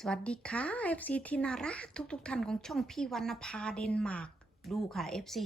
สวัสดีค่ะ FC ที่น่ารักทุกๆท่านของช่องพี่วรรณภาเดนมาร์กดูค่ะ FC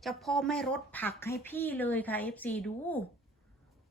เจ้าพ่อไม่รดผักให้พี่เลยค่ะ FC ดู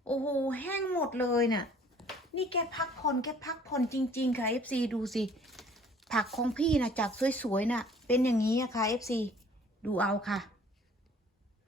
โอ้โหแห้งหมดเลยน่ะนี่แกพักผ่อนแกพักผ่อนจริง ๆ ค่ะ FC ดูสิ ผักของพี่นะจากสวยๆน่ะ เป็นอย่างนี้อะค่ะ FC ดูเอาค่ะ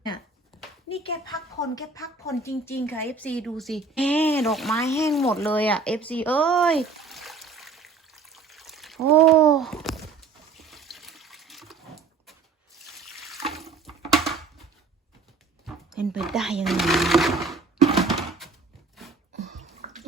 น่ะนี่แกพักผ่อนแกพักผ่อนจริง ๆ ค่ะ FC ดูสิแหมดอกไม้แห้งหมดเลยอะ FC เอ้ย โอ้เป็นไปได้ยังไง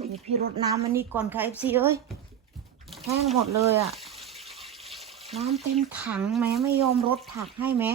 เดี๋ยวพี่รดน้ำมันนี่ก่อนค่ะเอฟซีเอ้ยแห้งหมดเลยอะน้ำเต็มถังแม้ไม่ยอมรดผักให้แม้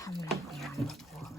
ทำอะไรของมันเนี่ยพอไหม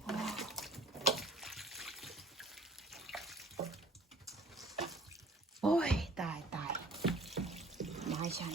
โอ้โอ้ย ตายตาย ไม้ฉัน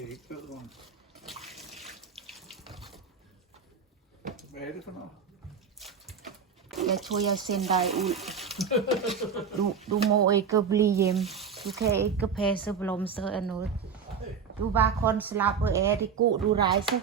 Erik Federholm. Hvad er det for noget? อย่าช่วยอย่าเซ็นได้อุยดูดูโมเอกบลีเยม ดูแค่เอกเพสบลมเซอร์อนุดูบาคอนสลาเปอร์แอร์ดิกุดูร้ายซะ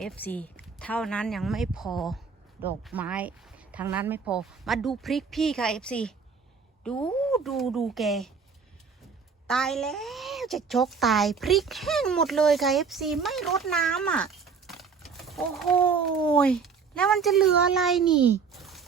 เอฟซีเท่านั้นยังไม่พอดอกไม้ทางนั้นไม่พอ มาดูพริกพี่ค่ะเอฟซีดูดูดูแก ตายแล้วจะชกตายพริกแห้งหมดเลยค่ะเอฟซีไม่รดน้ำอะ โอ้โหแล้วมันจะเหลืออะไรนี่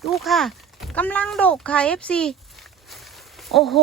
ดูค่ะกำลังดกค่ะ FC โอ้โห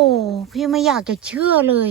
พี่ไม่อยากจะเชื่อเลย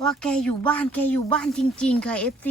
ว่าแกอยู่บ้านแกอยู่บ้านจริง ๆ ค่ะ FC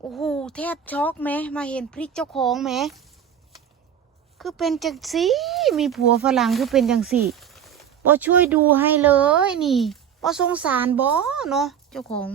โอ้โห แทบช็อกไหมมาเห็นพริกเจ้าของไหมคือเป็นจังสีมีผัวฝรั่งคือเป็นจังสีบอช่วยดูให้เลยนี่บอสงสารบอเนาะเจ้าของ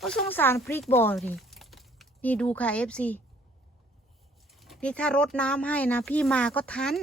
บอสงสารพริกบอดินี่ดูค่ะ FC นี่ถ้ารดน้ำให้นะ พี่มาก็ทัน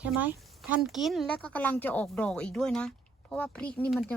ใช่ไหมทันกินแล้วก็กำลังจะออกดอกอีกด้วยนะ เพราะว่าพริกนี่มันจะ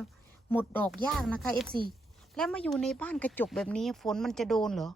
หมดดอกยากนะคะ FC แล้วมาอยู่ในบ้านกระจกแบบนี้ฝนมันจะโดนเหรอ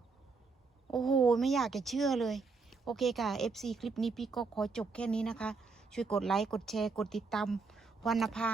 โอ้โห ไม่อยากจะเชื่อเลย โอเคค่ะ FC คลิปนี้พี่ก็ขอจบแค่นี้นะคะ ช่วยกดไลค์ กดแชร์ กดติดตามวรรณภา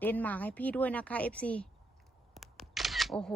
เดนมาร์กให้พี่ด้วยนะคะ FC โอ้โห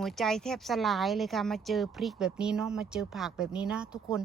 หัวใจแทบสลายเลยค่ะ มาเจอพริกแบบนี้เนาะ มาเจอผักแบบนี้นะทุกคน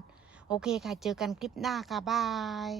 โอเคค่ะ เจอกันคลิปหน้าค่ะ บาย